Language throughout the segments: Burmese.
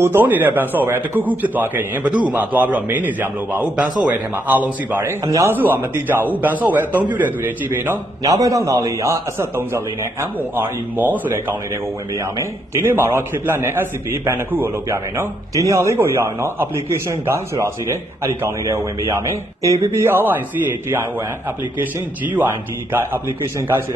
ကိုသုံးနေတဲ့ ဘန်ဆော့ဝဲတစ်ခုခုဖြစ်သွားခဲ့ရင်ဘယ်သူ့မှသွားပြီးတော့မင်းနေကြမလို့ပါဘူး ဘန်ဆော့ဝဲထဲမှာအားလုံးရှိပါတယ် အများစုကမတိကြဘူး ဘန်ဆော့ဝဲအသုံးပြုတဲ့သူတွေကြည့်ပေးနော်ညာဘက်တောင်းသားလေးက အဆက်34နဲ့ MORE MOL ဆိုတဲ့ ကောင်လေးတွေကို ဝင်ပေးရမယ် ဒီနေ့မှာတော့ Kplat နဲ့ SCP ဘန်တစ်ခုကို လုပ်ပြမယ်နော် ဒီနေရာလေးကိုရောက်ရင်တော့ application guide ဆိုတာရှိတယ် အဲ့ဒီကောင်လေးတွေကို ဝင်ပေးရမယ် APPLICATION application GUID guide application guide ဆို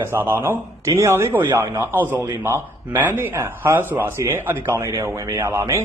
တဲ့စာသားနော်ဒီနေရာလေးကိုရောက်ရင်တော့အောက်ဆုံးလေးမှာ money and health ဆိုတာရှိတယ်အဲ့ဒီကောင်လေးတွေကိုဝင်ပေးရပါမယ်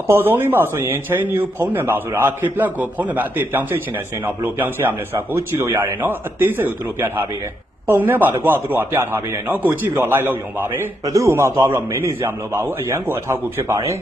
အပေါ်ဆုံးလေးမှာဆိုရင် chain new ဖုန်းနံပါတ်ဆိုတာ Kplat ကိုဖုန်းနံပါတ်အသစ်ပြောင်းချိတ်ချင်တယ်ဆိုရင်တော့ဘယ်လိုပြောင်းချိတ်ရမလဲဆိုတာကိုကြည့်လို့ရတယ်နော်အသေးစိတ်ကိုသူတို့ပြထားပေးတယ်ပုံနဲ့ပါတကွာသူတို့ကပြထားပေးတယ်နော်ကိုကြည့်ပြီးတော့လိုက်လို့ရုံပါပဲဘယ်သူ့မှသွားပြီးတော့မင်းနေကြမလို့ပါဘူးအရန်ကိုအထောက်အကူဖြစ်ပါတယ်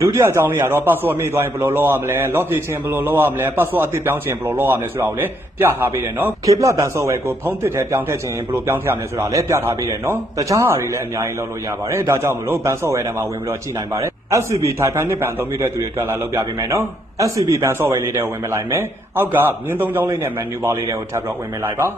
ဒုတိယအကြောင်းလေးကတော့ password မေ့သွားရင်ဘယ်လိုလုပ်ရမလဲ lock ဖြည့်ခြင်းဘယ်လိုလုပ်ရမလဲ password အသစ်ပြောင်းခြင်းဘယ်လိုလုပ်ရမလဲဆိုတာကိုလည်းပြထားပေးတယ်နော် Kplat ဘန် software ကိုဖုန်းတစ်ထဲပြောင်းထည့်ခြင်းဘယ်လိုပြောင်းထည့်ရမလဲဆိုတာလည်းပြထားပေးတယ်နော်တခြားဟာတွေလည်းအများကြီးလုပ်လို့ရပါတယ်ဒါကြောင့်မလို့ဘန် software ထဲမှာဝင်ပြီးတော့ကြည့်နိုင်ပါတယ် SCP Type နှစ်ဘန်အသုံးပြုတဲ့သူတွေအတွက်လာလုပ်ပြပေးမယ်နော် SCP ဘန် software လေးတွေကိုဝင်မလိုက်မယ်အောက်ကမြင်းသုံးချောင်းလေးနဲ့ menu bar လေးတွေကိုထပ်ပြီးတော့ဝင်မလိုက်ပါ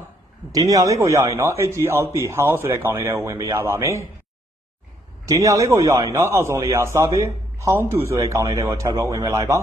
ဒီနေရာလေးကိုရောက်ရင်တော့ HELP house ဆိုတဲ့ကောင်လေးတွေကိုဝင်ပေးရပါမယ်ဒီနေရာလေးကိုရောက်ရင်တော့အောက်ဆုံးလေးက service how to ဆိုတဲ့ကောင်လေးတွေကိုထပ်ပြီးတော့ဝင်မလိုက်ပါ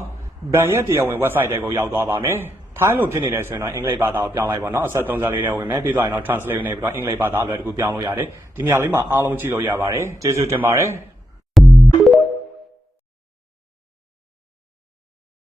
ဘန်ရဲ့တရားဝင် website တွေကိုရောက်သွားပါမယ်ထိုင်းလိုဖြစ်နေတယ်ဆိုရင်တော့အင်္ဂလိပ်ဘာသာကိုပြောင်းလိုက်ပါတော့အဆက်30လေးတွေဝင်မယ်ပြီးတော့ရင်တော့ translate နဲ့ပြီးတော့အင်္ဂလိပ်ဘာသာအလွယ်တကူပြောင်းလို့ရတယ်ဒီနေရာလေးမှာအားလုံးကြည့်လို့ရပါတယ်ကျေးဇူးတင်ပါတယ်